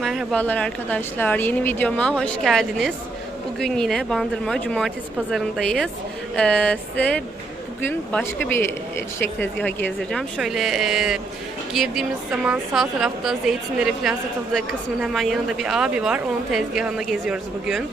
Merhabalar arkadaşlar. Yeni videoma hoş geldiniz. Bugün yine Bandırma Cumartesi Pazarındayız. Ee, size bugün başka bir çiçek tezgahı gezdireceğim. Şöyle e, girdiğimiz zaman sağ tarafta zeytinleri falan satıldığı kısmın hemen yanında bir abi var. Onun tezgahında geziyoruz bugün.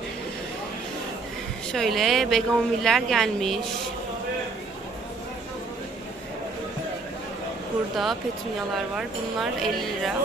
Şöyle begonviller gelmiş. Burada petunyalar var. Bunlar 50 lira.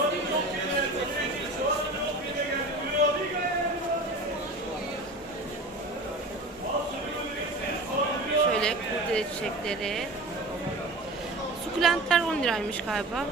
Kurdele çiçekleri. Sukulentler 10 liraymış galiba.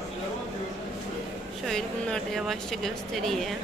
Şöyle bunları da yavaşça göstereyim.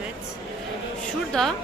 Evet. Şurada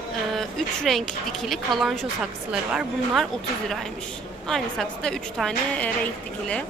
3 renk dikili kalanço saksıları var. Bunlar 30 liraymış. Aynı saksıda 3 tane e, renk dikili.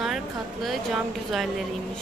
Bunlar katlı cam güzelleriymiş.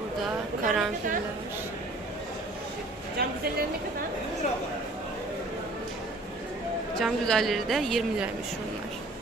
Burada karanfiller. Cam güzelleri ne kadar? Cam güzelleri de 20 liraymış şunlar.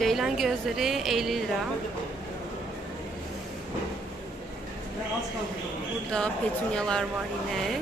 Ceylan gözleri 50 lira. Burada petunyalar var yine.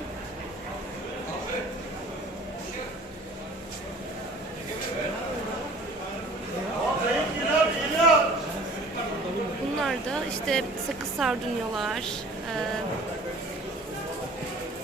Bunlar da işte sakız sardunyalar, eee,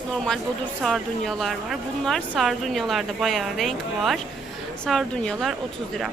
normal bodur sardunyalar var. Bunlar sardunyalarda bayağı renk var. Sardunyalar 30 lira.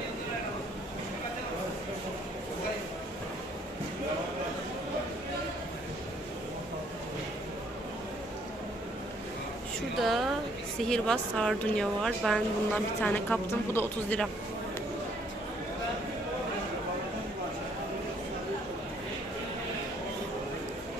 Şurada sihirbaz sardunya var. Ben bundan bir tane kaptım. Bu da 30 lira.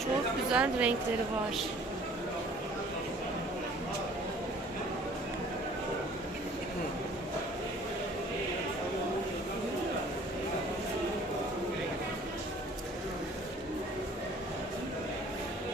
Çok güzel renkleri var.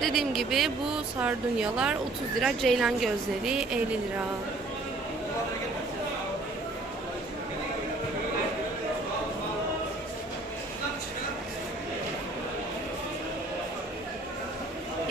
Dediğim gibi bu sardunyalar 30 lira, ceylan gözleri 50 lira.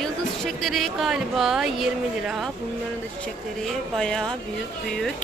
Yıldız çiçekleri galiba 20 lira. Bunların da çiçekleri bayağı büyük büyük.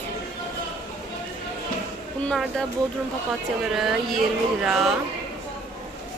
Bunlar da bodrum papatyaları 20 lira.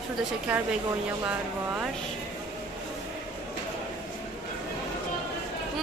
Şurada şeker begonyalar var.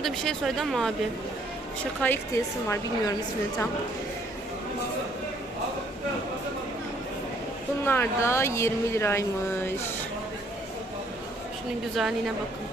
Bunu da bir şey söyledi ama abi. Şakayık diye isim var. Bilmiyorum ismini tam. Bunlar da 20 liraymış. Şunun güzelliğine bakın.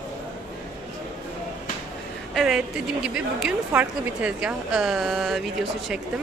Evet dediğim gibi bugün farklı bir tezgah eee, videosu çektim.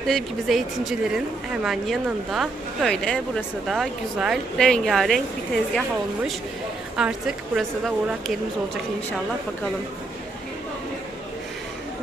Dediğim gibi zeytincilerin hemen yanında böyle burası da güzel rengarenk bir tezgah olmuş. Artık burası da uğrak yerimiz olacak inşallah bakalım.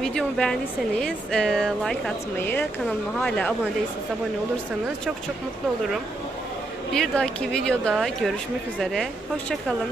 Videomu beğendiyseniz eee, like atmayı, kanalıma hala abone değilseniz abone olursanız çok çok mutlu olurum. Bir dahaki videoda görüşmek üzere. Hoşçakalın.